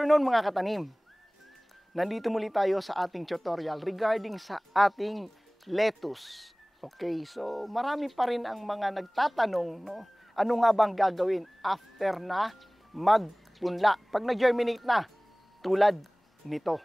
afternoon mga katanim. Nandito muli tayo sa ating tutorial regarding sa ating lettuce. Okay, so marami pa rin ang mga nagtatanong, no? Ano nga bang gagawin after na magpunla? Pag nag-germinate na, tulad nito.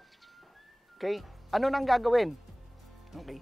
Okay? Ano nang gagawin? Okay.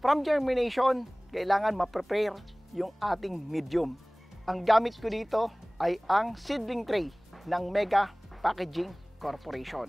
From germination, kailangan ma-prepare yung ating medium. Ang gamit ko dito ay ang seedling tray ng Mega Packaging Corporation.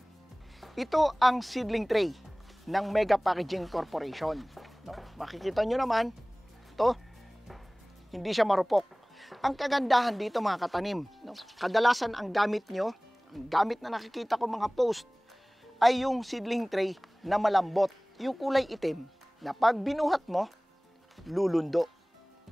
Ito ang seedling tray ng Mega Packaging Corporation. No? Makikita nyo naman, ito, hindi siya marupok. Ang kagandahan dito mga katanim, no? kadalasan ang gamit nyo, ang gamit na nakikita ko mga post, ay yung seedling tray na malambot. Yung kulay itim, na pag binuhat mo, lulundo.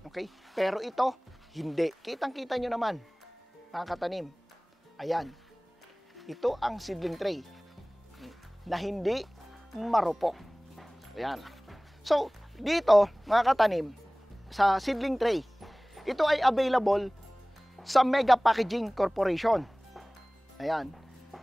Okay? Pero ito, hindi. Kitang-kita nyo naman, mga katanim. Ayan. Ito ang seedling tray na hindi marupok. Ayan. So, dito, mga katanim, sa seedling tray, ito ay available sa Mega Packaging Corporation. Ayan.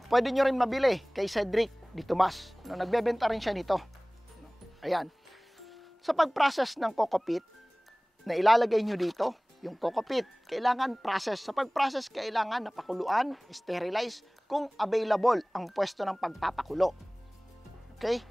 Pwede nyo rin mabili kay Cedric Di Tomas. No, nagbebenta rin siya nito. Ayan. Sa pag-process ng coco peat, na ilalagay nyo dito, yung coco peat, kailangan process. Sa pag-process, kailangan napakuluan, sterilize, kung available ang pwesto ng pagpapakulo. Okay?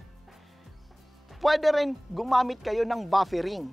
Pwede rin gumamit kayo ng buffering.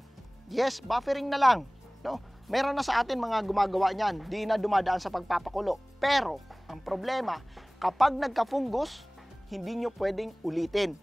Yes, buffering na lang. No? Meron na sa atin mga gumagawa niyan, di na dumadaan sa pagpapakulo. Pero, ang problema, kapag nagka-fungus, hindi nyo pwedeng ulitin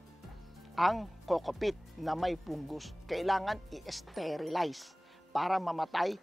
ang coco peat na may fungus. Kailangan i-sterilize para mamatay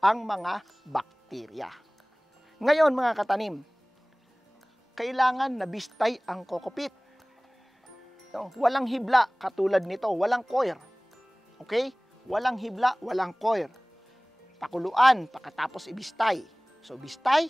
ang mga bakterya. Ngayon mga katanim, kailangan nabistay ang coco peat. No? Walang hibla katulad nito, walang coir. Okay? Walang hibla, walang coir. Pakuluan, pagkatapos ibistay. So bistay,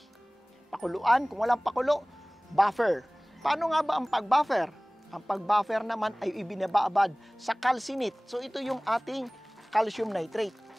pakuluan, kung walang pakulo, buffer. Paano nga ba ang pag-buffer? Ang pag-buffer naman ay ibinabaabad sa calcinate. So ito yung ating calcium nitrate.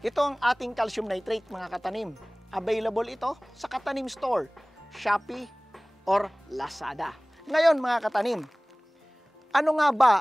Ito ang ating calcium nitrate mga katanim. Available ito sa Katanim Store, Shopee, or Lazada. Ngayon mga katanim, ano nga ba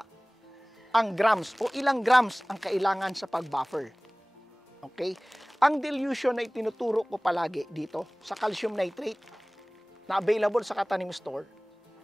ang grams o ilang grams ang kailangan sa pag-buffer? Okay? Ang dilution na itinuturo ko palagi dito sa calcium nitrate na available sa Katanim Store.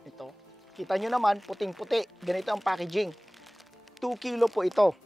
Ito. Kita nyo naman, puting-puti. Ganito ang packaging. 2 kilo po ito.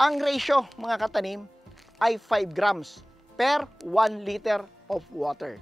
Ang ratio, mga katanim, ay 5 grams per 1 liter of water.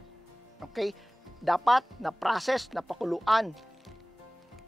Okay? Dapat na-process, na pakuluan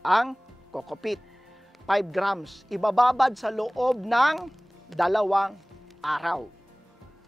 ang coco peat. 5 grams. Ibababad sa loob ng dalawang araw.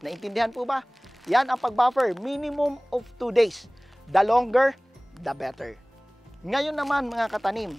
Naintindihan po ba? Yan ang pag-buffer. Minimum of 2 days. The longer, the better. Ngayon naman mga katanim,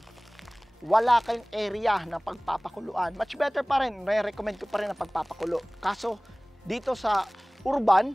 wala kayong area na pagpapakuluan. Much better pa rin, re-recommend ko pa rin ang pagpapakulo. Kaso dito sa urban,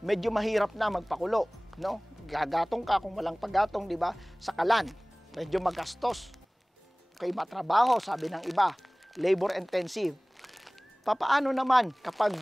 medyo mahirap na magpakulo, no? Gagatong ka kung walang paggatong, 'di ba? Sa kalan, medyo magastos. Kay matrabaho, sabi ng iba, labor intensive. Papaano naman kapag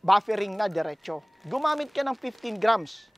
buffering na diretso? Gumamit ka ng 15 grams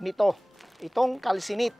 nito, itong calcinate.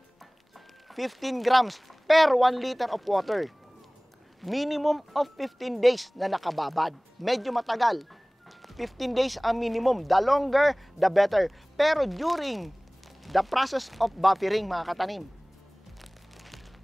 15 grams per 1 liter of water. Minimum of 15 days na nakababad. Medyo matagal. 15 days ang minimum. The longer, the better. Pero during the process of buffering, mga katanim,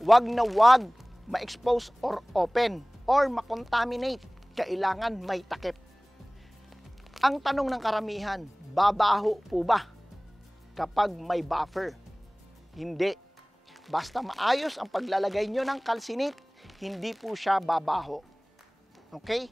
wag na wag ma-expose or open or ma-contaminate. Kailangan may takip. Ang tanong ng karamihan, babaho po ba kapag may buffer? Hindi. Basta maayos ang paglalagay nyo ng calcinate, hindi po siya babaho. Okay?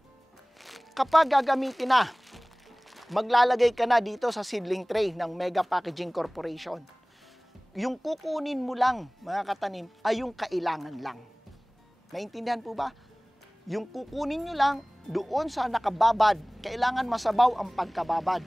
Kapag gagamitin na, maglalagay ka na dito sa seedling tray ng Mega Packaging Corporation. Yung kukunin mo lang, mga katanim, ay yung kailangan lang. Naintindihan po ba? Yung kukunin nyo lang, doon sa nakababad, kailangan masabaw ang pagkababad.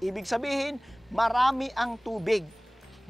Ibig sabihin, marami ang tubig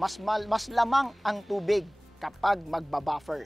mas mal, mas lamang ang tubig kapag magbabuffer.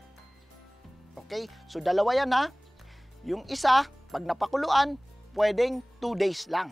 Okay? So dalawa yan ha. Yung isa, pag napakuluan, pwedeng 2 days lang.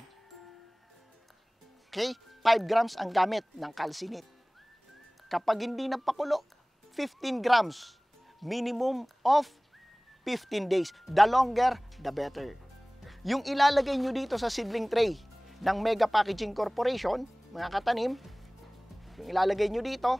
Okay? 5 grams ang gamit ng calcinate. Kapag hindi napakulo, 15 grams. Minimum of 15 days. The longer, the better. Yung ilalagay nyo dito sa seedling tray ng Mega Packaging Corporation, mga katanim, yung ilalagay nyo dito,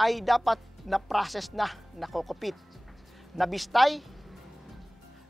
ay dapat na process na nakokopit. Nabistay,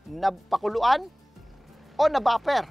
napakuluan, o nabuffer.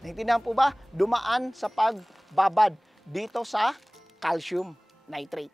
Naintindihan po ba? Dumaan sa pagbabad dito sa calcium nitrate.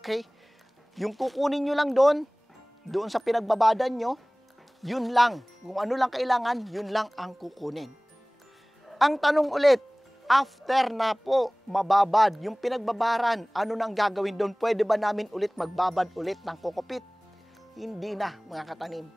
Okay? Yung kukunin nyo lang doon, doon sa pinagbabadan nyo, yun lang. Kung ano lang kailangan, yun lang ang kukunin. Ang tanong ulit, after na po mababad, yung pinagbabaran, ano nang gagawin doon? Pwede ba namin ulit magbabad ulit ng kokopit? Hindi na, mga katanim.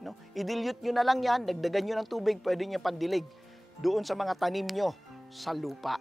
No? I-dilute nyo na lang yan, dagdagan nyo ng tubig, pwede nyo pandilig doon sa mga tanim nyo sa lupa.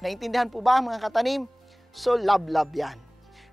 Naintindihan po ba mga katanim? So, love-love yan.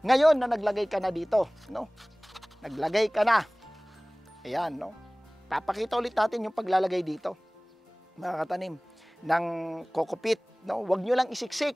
Ngayon na naglagay ka na dito, no? Naglagay ka na. Ayan, no? Papakita ulit natin yung paglalagay dito, mga katanim, ng kokopit, no? Huwag nyo lang isiksik.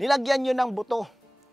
Nilagyan nyo ng buto,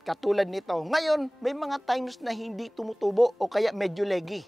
katulad nito. Ngayon, may mga times na hindi tumutubo o kaya medyo leggy.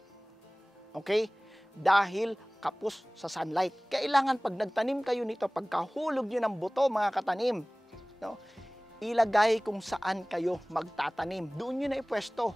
Okay? Dahil kapos sa sunlight. Kailangan pag nagtanim kayo nito, pagkahulog nyo ng buto, mga katanim, no? ilagay kung saan kayo magtatanim. Doon nyo na ipwesto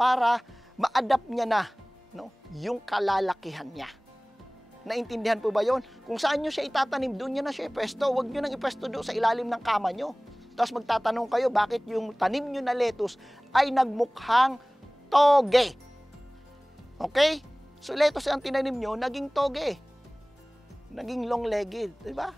para ma-adapt niya na no, yung kalalakihan niya. Naintindihan po ba yon? Kung saan nyo siya itatanim, doon nyo na siya ipwesto. Huwag nyo nang ipwesto doon sa ilalim ng kama nyo. Tapos magtatanong kayo, bakit yung tanim nyo na lettuce ay nagmukhang toge? Okay? So lettuce ang tinanim nyo, naging toge. Naging long-legged, di ba?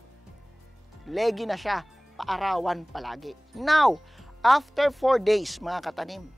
Leggy na siya paarawan palagi. Now, after 4 days, mga katanim,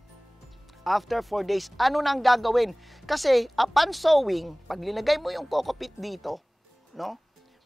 after 4 days, ano nang gagawin? Kasi upon sowing, pag linagay mo yung kokopit dito, no?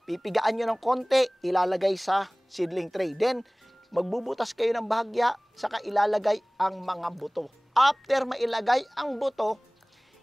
Pipigaan nyo ng konti, ilalagay sa seedling tray. Then, magbubutas kayo ng bahagya, saka ilalagay ang mga buto. After mailagay ang buto,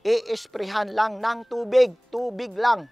i-sprayhan lang ng tubig. Tubig lang.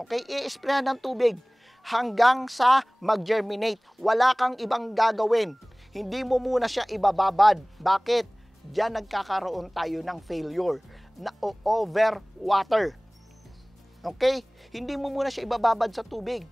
Okay? I-sprayhan ng tubig hanggang sa mag-germinate. Wala kang ibang gagawin. Hindi mo muna siya ibababad. Bakit? Diyan nagkakaroon tayo ng failure na over water. Okay? Hindi mo muna siya ibababad sa tubig.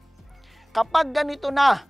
Kapag ganito na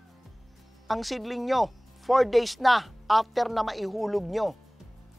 ang seedling nyo, 4 days na after na maihulog nyo,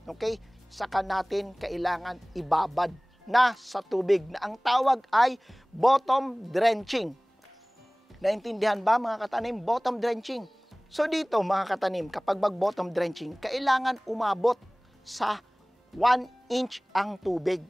okay? Saka natin kailangan ibabad na sa tubig na ang tawag ay bottom drenching. Naintindihan ba mga katanim? Bottom drenching. So dito mga katanim, kapag mag-bottom drenching, kailangan umabot sa 1 inch ang tubig.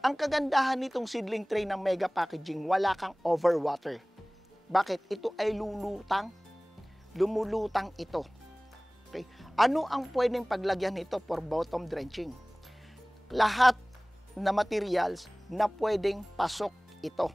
Ang kagandahan nitong seedling tray ng mega packaging, wala kang overwater. Bakit? Ito ay lulutang. Lumulutang ito. Okay? Ano ang pwedeng paglagyan nito for bottom drenching? Lahat na materials na pwedeng pasok ito.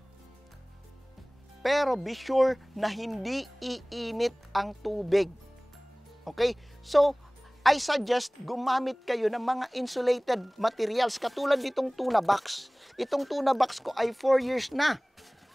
Pero be sure na hindi iinit ang tubig. Okay? So, I suggest gumamit kayo ng mga insulated materials katulad nitong tuna box. Itong tuna box ko ay 4 years na.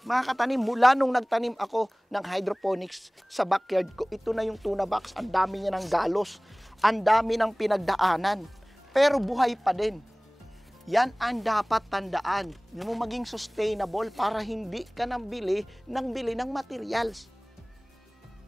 Mga katanim, mula nung nagtanim ako ng hydroponics sa backyard ko, ito na yung tuna box. Ang dami niya ng galos. Ang dami ng pinagdaanan. Pero buhay pa din. Yan ang dapat tandaan. Yung maging sustainable para hindi ka nang bili ng bili ng materials.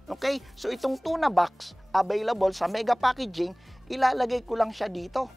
Okay? So itong tuna box, available sa mega packaging, ilalagay ko lang siya dito.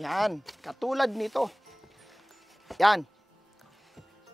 Yan, katulad nito. Yan.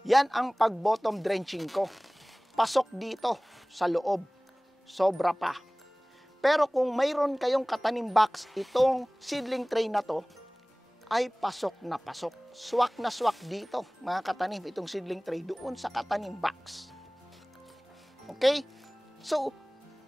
Yan ang pag-bottom drenching ko. Pasok dito sa loob. Sobra pa. Pero kung mayroon kayong katanim box, itong seedling tray na to, ay pasok na pasok. Swak na swak dito, mga katanim, itong seedling tray doon sa katanim box. Okay? So,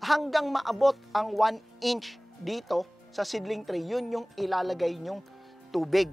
hanggang maabot ang 1 inch dito sa seedling tray, yun yung ilalagay nyong tubig.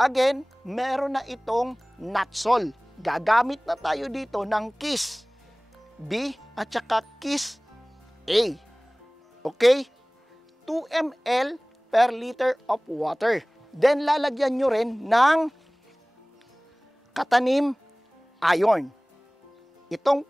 Again, meron na itong natsol. Gagamit na tayo dito ng KISS B at saka KISS A. Okay? 2 ml per liter of water. Then lalagyan nyo rin ng katanim iron. itong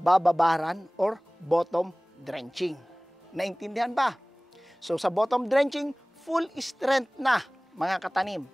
pagbababaran or bottom drenching. Naintindihan ba? So sa bottom drenching, full strength na mga katanim.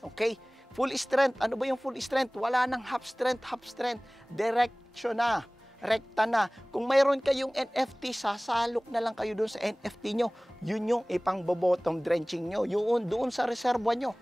Okay? Full strength. Ano ba yung full strength? Wala nang half strength, half strength. Direction na. Rekta na. Kung mayroon kayong NFT, sasalok na lang kayo doon sa NFT nyo. Yun yung ipang bottom drenching nyo. Yun, doon sa reserva nyo.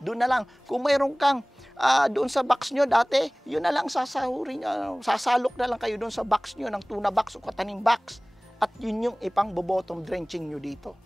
Doon na lang. Kung mayroon kang uh, doon sa box nyo dati, yun na lang sasahurin, uh, sasalok na lang kayo doon sa box nyo ng tuna box o katanim box. At yun yung ipang bottom drenching nyo dito.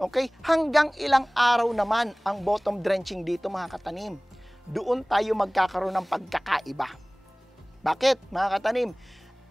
Okay? Hanggang ilang araw naman ang bottom drenching dito mga katanim. Doon tayo magkakaroon ng pagkakaiba. Bakit, mga katanim?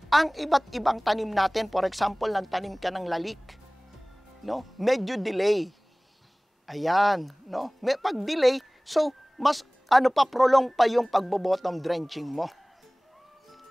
Ang iba't ibang tanim natin, for example, nagtanim ka ng lalik, no? Medyo delay. Ayan, no? May pag delay, so mas ano pa prolong pa yung pagbo-bottom drenching mo.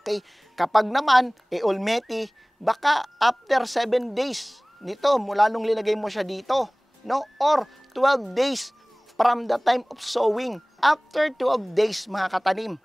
Okay? Kapag naman e almeti, baka after 7 days nito mula nung linagay mo siya dito, no? Or 12 days from the time of sowing. After 12 days, mga katanim,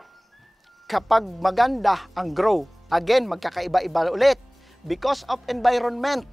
kapag maganda ang grow, again, magkakaiba-iba ulit. Because of environment,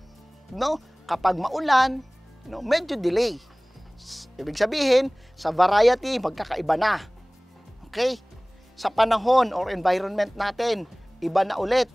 no? Kapag maulan, no, medyo delay. Ibig sabihin, sa variety, magkakaiba na. Okay? Sa panahon or environment natin, iba na ulit.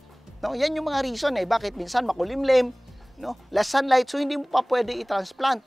No? Yan yung mga reason eh, bakit minsan makulimlim, no? less sunlight, so hindi mo pa pwede i-transplant.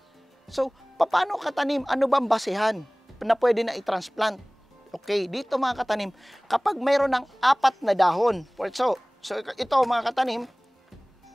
So, paano katanim? Ano bang basehan na pwede na i-transplant? Okay, dito mga katanim, kapag mayroon ng apat na dahon, so, so ito mga katanim,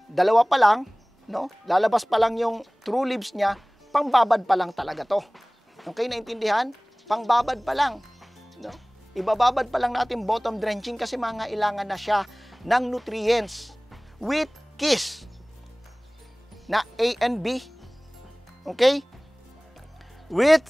dalawa pa lang, no? lalabas pa lang yung true leaves niya, pangbabad pa lang talaga to. Okay, naintindihan? Pangbabad pa lang. No? Ibababad pa lang natin bottom drenching kasi mga ilangan na siya ng nutrients with KISS na A and B. Okay? With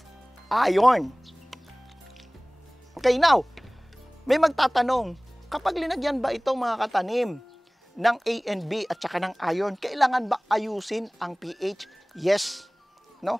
iron. Okay, now, may magtatanong, kapag linagyan ba itong mga katanim ng A and B at saka ng iron, kailangan ba ayusin ang pH? Yes. No?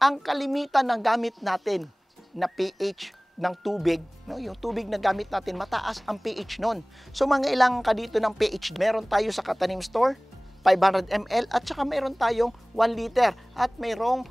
Ang kalimitan ng gamit natin na pH ng tubig, no? yung tubig na gamit natin, mataas ang pH nun. So, mga ilangan ka dito ng pH. Meron tayo sa katanim store, 500 ml, at saka meron tayong 1 liter, at mayroong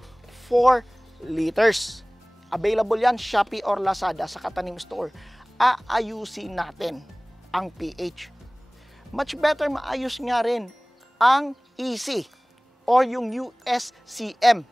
4 liters. Available yan Shopee or Lazada sa Katanim Store. Aayusin natin ang pH. Much better maayos nga rin ang EC or yung USCM.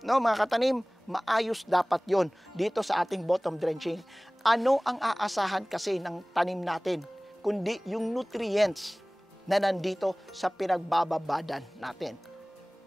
No, mga katanim, maayos dapat yon dito sa ating bottom drenching. Ano ang aasahan kasi ng tanim natin? Kundi yung nutrients na nandito sa pinagbababadan natin.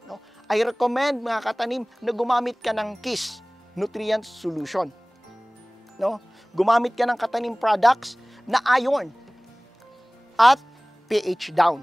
No? I recommend mga katanim na gumamit ka ng KISS nutrient solution. No? Gumamit ka ng katanim products na iron at pH down.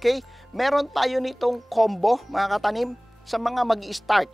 Okay? Meron tayo nitong combo, mga katanim, sa mga mag start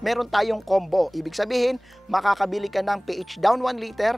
Meron tayong combo. Ibig sabihin, makakabili ka ng pH down 1 liter,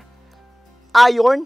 iron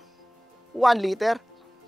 1 liter,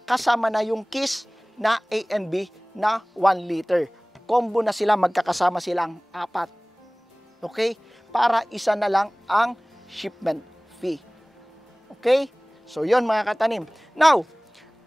kasama na yung KISS na A and B na 1 liter. Combo na sila, magkakasama silang apat. Okay? Para isa na lang ang shipment fee. Okay? So, yon mga katanim. Now,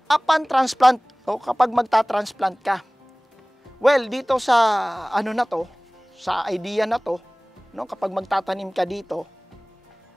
upon transplant, o kapag magta-transplant ka, well, dito sa ano na to, sa idea na to, no, kapag magtatanim ka dito,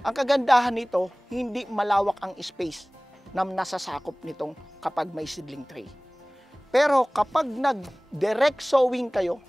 ang kagandahan nito, hindi malawak ang space na nasasakop nitong kapag may seedling tray. Pero kapag nag-direct sowing kayo,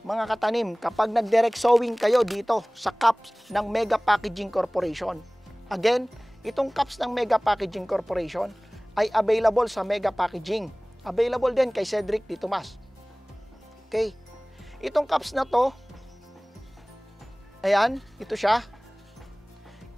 mga katanim, kapag nag-direct sowing kayo dito sa cups ng Mega Packaging Corporation. Again, itong cups ng Mega Packaging Corporation ay available sa Mega Packaging. Available din kay Cedric Di Tomas. Okay. Itong cups na to, ayan, ito siya.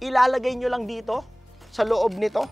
Ilalagay nyo lang dito sa loob nito.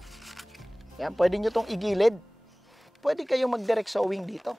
Ayan, pwede nyo tong igilid. Pwede kayong mag-direct sowing dito.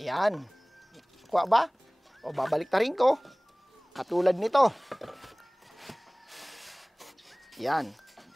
Ayan. Kuha ba? O babalik ta rin ko. Katulad nito. Yan.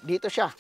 Dito siya.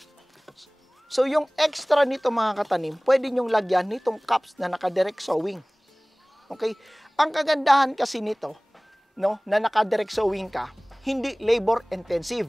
So yung extra nito mga katanim, pwede nyong lagyan nitong cups na naka-direct sewing. Okay? Ang kagandahan kasi nito, no, na naka-direct sewing ka, hindi labor intensive.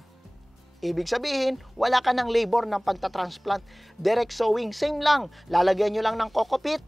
Ibig sabihin, wala ka ng labor ng pagta-transplant. Direct sowing, same lang. Lalagyan nyo lang ng kokopit,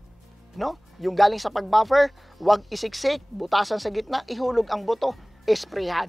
no? Yung galing sa pag-buffer, wag isiksik, butasan sa gitna, ihulog ang buto, esprehan.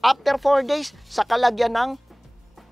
After 4 days, sa kalagyan ng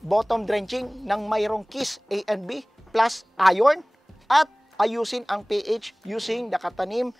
bottom drenching ng mayroong KISS A and B plus iron at ayusin ang pH using the katanim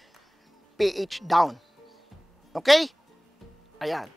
pH down. Okay? Ayan.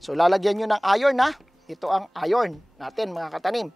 So lalagyan nyo ng iron na. Ito ang iron natin mga katanim.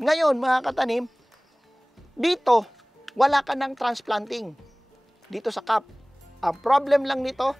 Ngayon mga katanim, dito wala ka ng transplanting. Dito sa cup. Ang problem lang nito,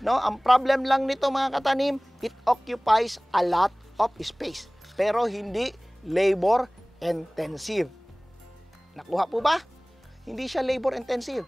no? Ang problem lang nito mga katanim, it occupies a lot of space. Pero hindi labor intensive. Nakuha po ba? Hindi siya labor intensive.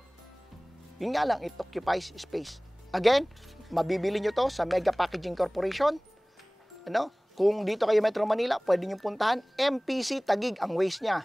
Yun nga lang, it occupies space. Again, mabibili nyo to sa Mega Packaging Corporation. Ano? Kung dito kayo Metro Manila, pwede nyo puntahan. MPC Tagig ang waste niya.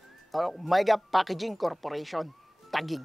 Mega Packaging Corporation. Tagig.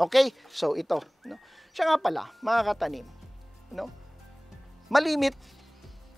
Okay? So, ito. No? Siya nga pala, mga katanim. No? Malimit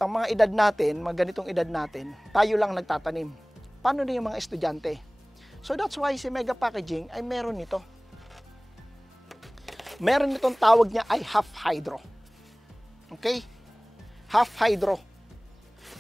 ang mga edad natin, mga ganitong edad natin, tayo lang nagtatanim. Paano na yung mga estudyante? So that's why si Mega Packaging ay meron nito. Meron nitong tawag niya ay half hydro. Okay? Half hydro.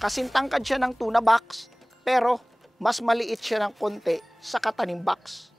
Kasintangkad siya ng tuna box, pero mas maliit siya ng konti sa katanim box.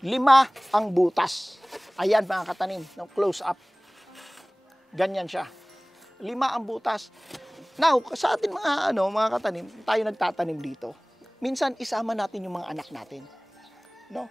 Lima ang butas. Ayan mga katanim, no, close up. Ganyan siya. Lima ang butas. Now, sa atin mga ano, mga katanim, tayo nagtatanim dito. Minsan isama natin yung mga anak natin. No?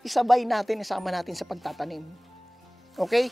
Isabay natin, isama natin sa pagtatanim. Okay?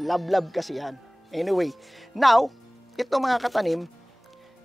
Love-love kasi yan. Anyway, now, ito mga katanim,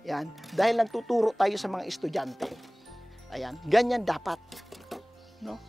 yan, dahil nagtuturo tayo sa mga estudyante. Ayan, ganyan dapat. No?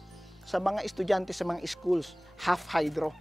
Sa mga estudyante sa mga schools, half hydro.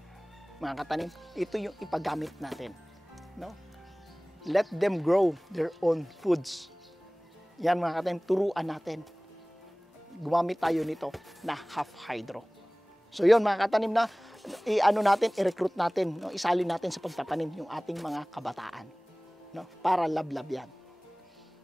Mga katanim, ito yung ipagamit natin. No? Let them grow their own foods. Yan mga katanim, turuan natin. Gumamit tayo nito na half hydro. So yun mga katanim na i-ano natin, i-recruit natin, no? isali natin sa pagtatanim yung ating mga kabataan. No? Para love-love yan.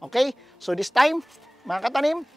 Okay? So this time, mga katanim,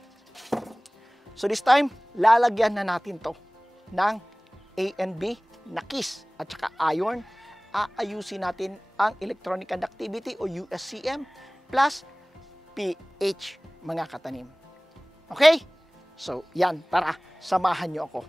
so this time, lalagyan na natin to ng A and B na kiss at saka iron. Aayusin natin ang electronic conductivity o USCM plus pH, mga katanim. Okay? So, yan, tara, samahan nyo ako.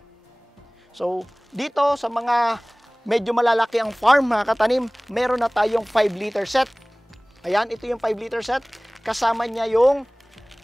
So, dito sa mga medyo malalaki ang farm, mga katanim, meron na tayong 5 liter set. Ayan, ito yung 5 liter set. Kasama niya yung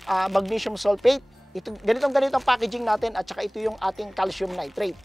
uh, magnesium sulfate. Ito, ganitong ganitong packaging natin at saka ito yung ating calcium nitrate.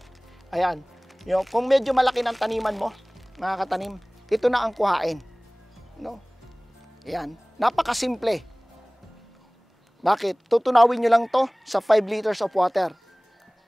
Ayan. Yung, kung medyo malaki ng taniman mo, mga katanim, ito na ang kuhain. No? Ayan. Napakasimple. Bakit? Tutunawin nyo lang to sa 5 liters of water.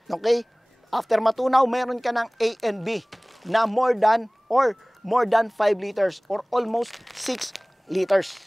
Okay? After matunaw, meron ka ng A and B na more than or more than 5 liters or almost 6 liters.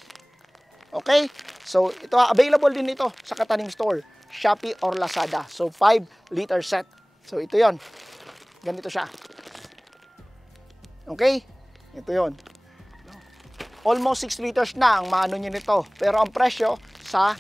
Okay? So, ito available din ito sa Katanim Store, Shopee or Lazada. So, 5 liter set. So, ito yon. Ganito siya. Okay? Ito yon. Almost 6 liters na ang maano nyo nito. Pero ang presyo sa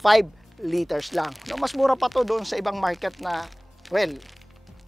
5 liters lang. No, mas mura pa to doon sa ibang market na, well,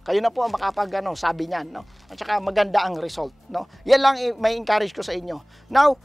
kayo na po ang makapag, ano, sabi niyan, no? At saka maganda ang result, no? Yan lang may encourage ko sa inyo. Now,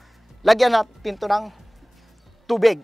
lagyan natin to ng tubig.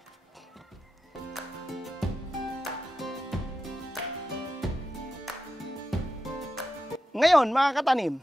Ngayon, mga katanim,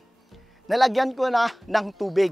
nalagyan ko na ng tubig.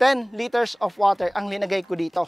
10 liters of water ang linagay ko dito.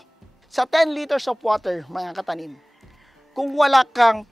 Sa 10 liters of water, mga katanim, kung wala kang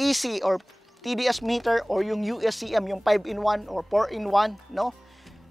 EC or TDS meter or yung USCM, yung 5-in-1 or 4-in-1, no?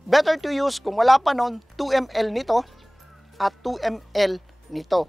Better to use, kung wala pa nun, 2 ml nito at 2 ml nito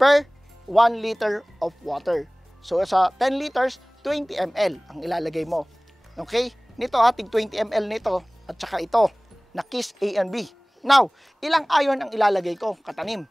per 1 liter of water. So sa 10 liters, 20 ml ang ilalagay mo. Okay? Nito ating 20 ml nito at saka ito na Kiss A and B. Now, ilang iron ang ilalagay ko, katanim?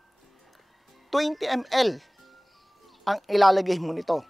20 ml ang ilalagay mo nito.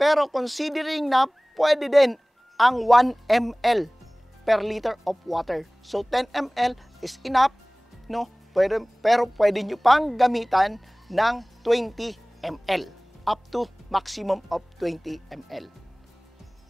Pero considering na pwede din ang 1 ml per liter of water. So 10 ml is enough, no? Pwede, pero pwede nyo pang gamitan ng 20 ml up to maximum of 20 ml.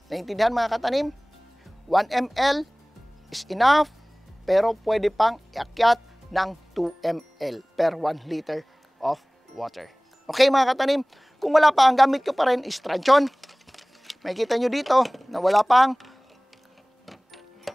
Naintindihan mga katanim? 1 ml is enough pero pwede pang iakyat ng 2 ml per 1 liter of water. Okay mga katanim, kung wala pa, ang gamit ko pa rin is tranchon. Makikita nyo dito na wala pang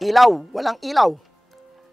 ilaw, walang ilaw.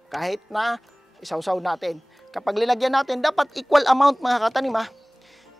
Kahit na isawsaw natin. Kapag lilagyan natin, dapat equal amount mga katanim ha.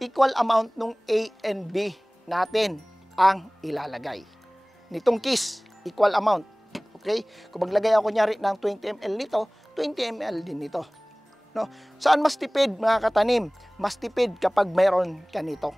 Equal amount nung A and B natin ang ilalagay. Nitong kiss, equal amount. Okay? Kung maglagay ako nyari ng 20 ml nito, 20 ml din nito. No? Saan mas tipid mga katanim? Mas tipid kapag mayroon ka nito.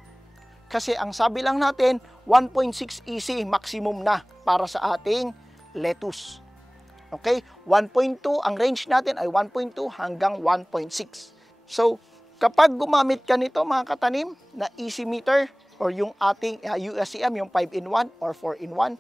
Kasi ang sabi lang natin, 1.6 EC maximum na para sa ating lettuce. Okay? 1.2, ang range natin ay 1.2 hanggang 1.6. So, kapag gumamit ka nito mga katanim na EC meter or yung ating uh, USCM, yung 5 in 1 or 4 in 1,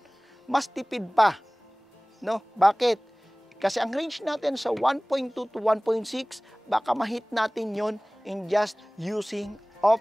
mas tipid pa. No? Bakit? Kasi ang range natin sa 1.2 to 1.6, baka mahit natin yon in just using of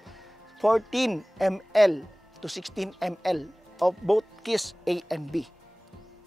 14 ml to 16 ml of both KISS A and B.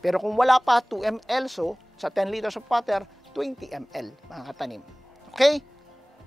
Pero kung wala pa 2 ml, so sa 10 liters of water, 20 ml, mga katanim. Okay?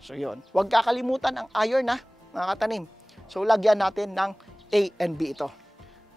So yon. Huwag kakalimutan ang iron na, mga katanim. So lagyan natin ng A and B ito.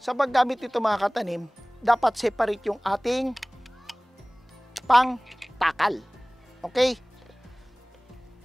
Sa paggamit nito mga katanim, dapat separate yung ating pang takal. Okay?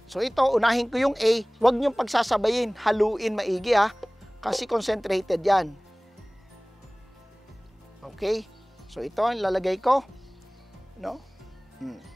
So ito, unahin ko yung A. Huwag niyong pagsasabayin. Haluin maigi ha. Kasi concentrated yan. Okay? So ito ang lalagay ko. No? Hmm.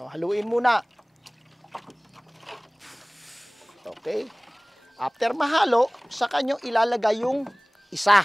So, haluin muna. Okay? After mahalo, sa kanyo ilalagay yung isa.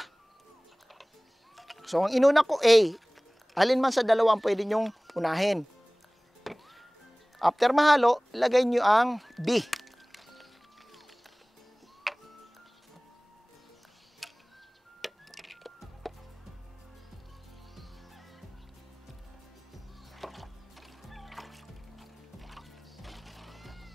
So ang inuna ko A, alin man sa dalawang pwede nyong unahin. After mahalo, lagay nyo ang B.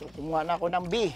So, kumuha na ako ng B.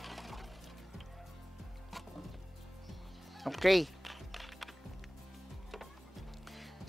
Okay.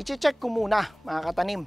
I-check ko muna, mga katanim.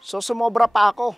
So sumobra pa ako.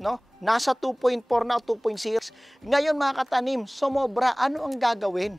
No? Nasa 2.4 na 2.6. Ngayon mga katanim, sumobra. Ano ang gagawin?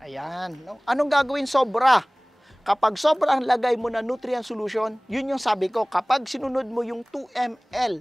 Ayan. No? Anong gagawin sobra? Kapag sobra ang lagay mo na nutrient solution, yun yung sabi ko. Kapag sinunod mo yung 2 ml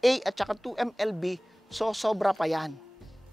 A at saka 2 ml B, so sobra pa yan.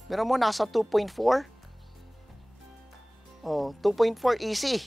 Pero mo nasa 2.4. Oh, 2.4 easy.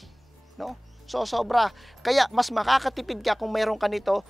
No? So sobra. Kaya mas makakatipid ka kung mayroon ka nito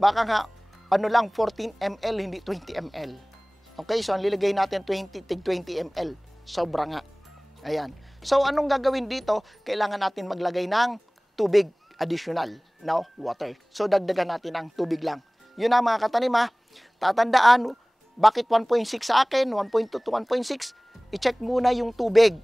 baka nga ano lang 14 ml hindi 20 ml. Okay, so ang lilagay natin 20 tig 20 ml. Sobra nga. Ayan. So anong gagawin dito? Kailangan natin maglagay ng tubig additional, no? Water. So dagdagan natin ng tubig lang. Yun na mga katanim ha. Tatandaan, bakit 1.6 sa akin, 1.2 to 1.6? I-check muna yung tubig,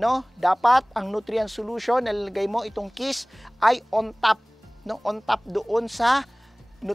no? Dapat ang nutrient solution na nilagay mo itong kiss ay on top, no? On top doon sa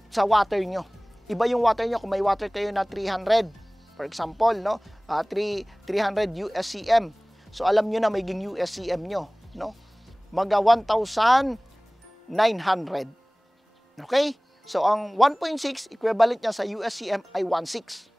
sa water nyo. Iba yung water nyo kung may water kayo na 300. For example, no? Uh, 3, 300 USCM. So alam nyo na magiging USCM nyo. No? Maga 1,900. Okay? So ang 1.6 equivalent niya sa USCM ay 1.6.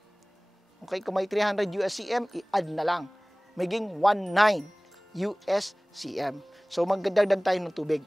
Okay, kung may 300 USCM, i-add na lang. Maging 1.9 USCM. So magdagdag tayo ng tubig.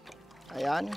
Ayan.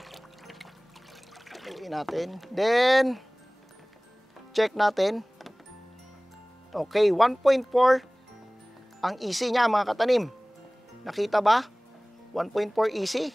Haluin natin. Then, check natin. Okay, 1.4 ang easy niya mga katanim. Nakita ba? 1.4 easy.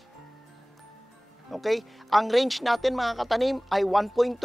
Okay? Ang range natin mga katanim ay 1.2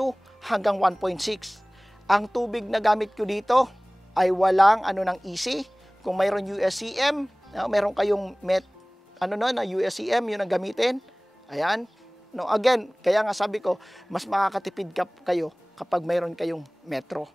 hanggang 1.6. Ang tubig na gamit ko dito ay walang ano ng easy. Kung mayroon USCM, no, meron kayong met ano no na USCM yun ang gamitin. Ayan, No, again, kaya nga sabi ko, mas makakatipid ka, kayo kapag mayroon kayong metro.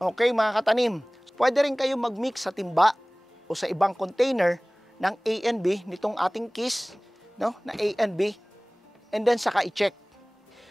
Okay, mga katanim, pwede rin kayo mag-mix sa timba o sa ibang container ng A and B nitong ating kiss, no, na A and B, and then saka i-check.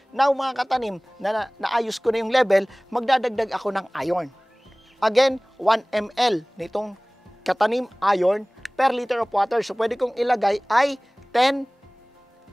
Now mga katanim, na, na naayos ko na yung level, magdadagdag ako ng iron. Again, 1 ml nitong katanim iron per liter of water. So pwede kong ilagay ay 10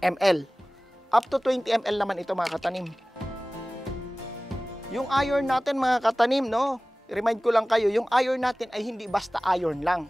ml. Up to 20 ml naman ito mga katanim. Yung iron natin mga katanim, no? Remind ko lang kayo, yung iron natin ay hindi basta iron lang.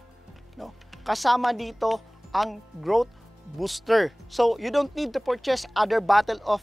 No? Kasama dito ang growth booster. So, you don't need to purchase other bottle of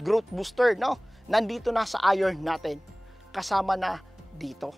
growth booster, no? Nandito na sa iron natin. Kasama na dito.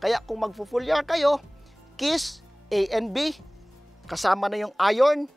Kaya kung magpo-full year kayo, KISS, A and B, kasama na yung iron,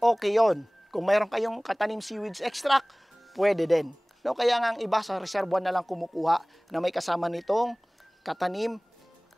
okay yon. Kung mayroon kayong katanim seaweeds extract, pwede din. No, kaya nga ang iba sa reservoir na lang kumukuha na may kasama nitong katanim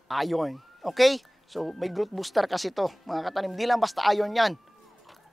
iron. Okay? So, may growth booster kasi to mga katanim. Di lang basta iron yan.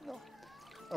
No?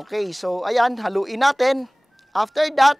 Okay, so ayan, haluin natin. After that,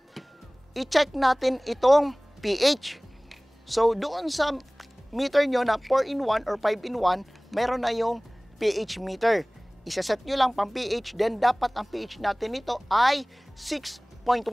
i-check natin itong pH. So, doon sa meter nyo na 4 in 1 or 5 in 1, meron na yung pH meter. Isa-set nyo lang pang pH, then dapat ang pH natin nito ay 6.1.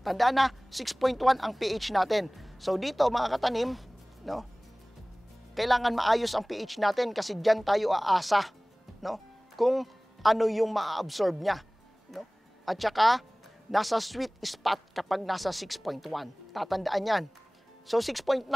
Tandaan na, 6.1 ang pH natin. So dito mga katanim, no, kailangan maayos ang pH natin kasi diyan tayo aasa, no? Kung ano yung ma-absorb niya, no? At saka nasa sweet spot kapag nasa 6.1. Tatandaan 'yan. So 6.9.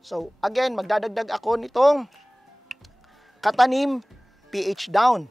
So again, magdadagdag ako nitong katanim pH down.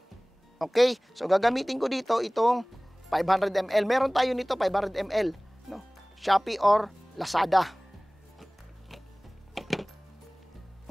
Okay? So gagamitin ko dito itong 500 ml. Meron tayo nito 500 ml, no? Shopee or Lazada.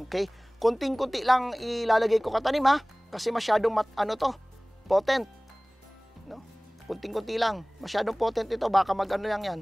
Okay? Kunting-kunti lang ilalagay ko katanim ha kasi masyadong mat, ano to, potent. No? Kunting-kunti lang. Masyadong potent ito, baka mag-ano lang yan.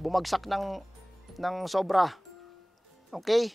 Bumagsak ng ng sobra. Okay?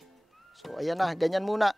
So ayan na, ganyan muna.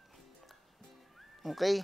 Okay?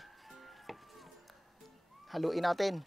Haluin natin.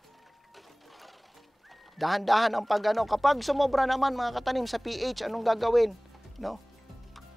Dahan-dahan ang pagano. Kapag sumobra naman mga katanim sa pH, anong gagawin? No?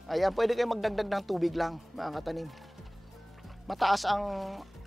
Ayan, pwede kayo magdagdag ng tubig lang, mga katanim. Mataas ang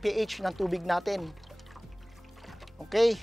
pH ng tubig natin. Okay?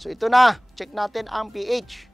So ito na, check natin ang pH.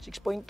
6.2.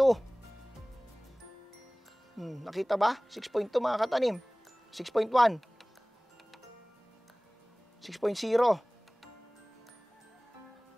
Hmm, nakita ba? 6.2 mga katanim. 6.1. 6.0.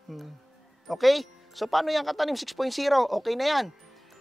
Hmm. Okay? So, paano yan katanim? 6.0. Okay na yan.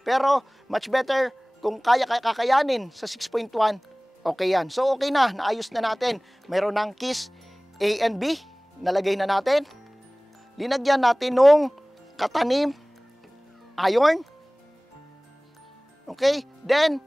Pero, much better kung kaya kakayanin sa 6.1, okay yan. So, okay na. Naayos na natin. Mayroon ng KISS A and B. Nalagay na natin. Linagyan natin nung katanim iron. Okay? Then,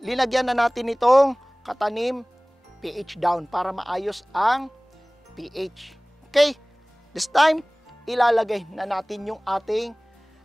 linagyan na natin itong katanim pH down para maayos ang pH. Okay? This time, ilalagay na natin yung ating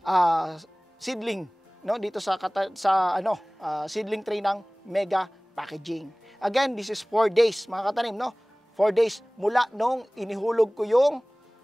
uh, seedling no dito sa sa ano uh, seedling tray ng mega packaging. Again, this is 4 days mga katanim no. 4 days mula nung inihulog ko yung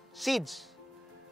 seeds.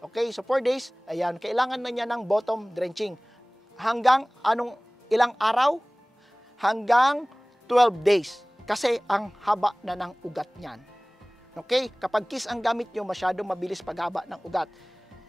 Okay, so 4 days, ayan, kailangan na niya ng bottom drenching. Hanggang anong ilang araw? Hanggang 12 days. Kasi ang haba na ng ugat niyan. Okay? Kapag kiss ang gamit nyo, masyadong mabilis paghaba ng ugat.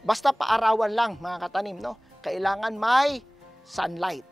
Basta paarawan lang, mga katanim, no? Kailangan may sunlight.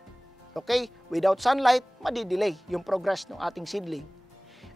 Okay? Without sunlight, madidelay yung progress ng ating seedling.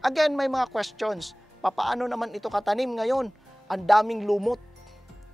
Again, may mga questions. Papaano naman ito katanim ngayon? Ang daming lumot.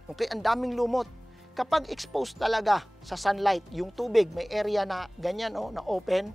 Okay? Ang daming lumot. Kapag exposed talaga sa sunlight, yung tubig, may area na ganyan, oh, na open.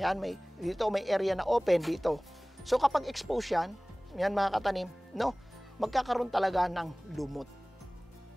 Yan, may, dito may area na open dito. So kapag exposed yan, yan mga katanim, no, magkakaroon talaga ng lumot.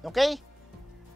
Okay?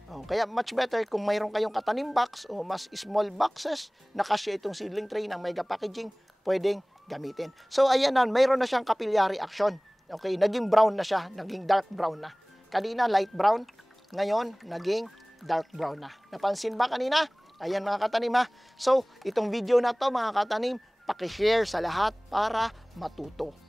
Oh, kaya much better kung mayroon kayong katanim box o mas small boxes na kasya itong seedling tray ng mega packaging, pwedeng gamitin. So ayan na, mayroon na siyang capillary action. Okay, naging brown na siya, naging dark brown na. Kanina light brown, ngayon naging dark brown na. Napansin ba kanina? Ayan mga katanim ha. So, itong video na to mga katanim, paki-share sa lahat para matuto.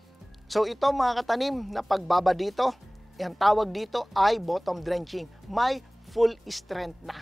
So ito mga katanim na pagbaba dito, ang tawag dito ay bottom drenching. May full strength na.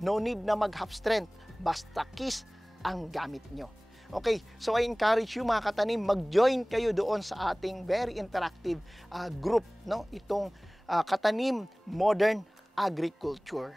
No need na mag half strength, basta kiss ang gamit nyo. Okay, so I encourage you mga katanim, mag-join kayo doon sa ating very interactive uh, group, no? Itong uh, Katanim Modern Agriculture.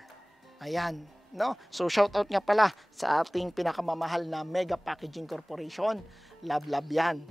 Ayan, no? So shoutout nga pala sa ating pinakamamahal na Mega Packaging Corporation. Love love 'yan.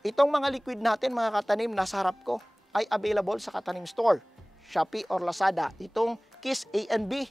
Itong mga liquid natin mga katanim nasa harap ko ay available sa Katanim Store, Shopee or Lazada. Itong Kiss A and B,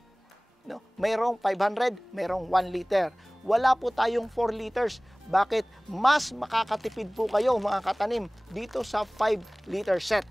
no? Mayroong 500, mayroong 1 liter. Wala po tayong 4 liters. Bakit? Mas makakatipid po kayo mga katanim dito sa 5 liter set.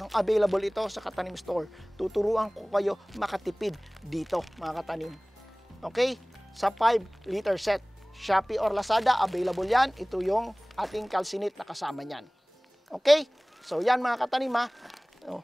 Nung available ito sa Katanim Store, tuturuan ko kayo makatipid dito mga katanim. Okay? Sa 5 liter set. Shopee or Lazada, available yan. Ito yung ating calcinate na kasama niyan. Okay? So yan mga katanim ha. No.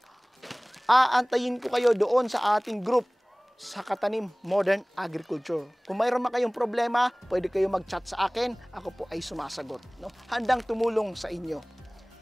Aantayin ko kayo doon sa ating group sa Katanim Modern Agriculture. Kung mayroon man kayong problema, pwede kayo mag-chat sa akin. Ako po ay sumasagot. No? Handang tumulong sa inyo.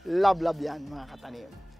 Love, love yan mga katanim.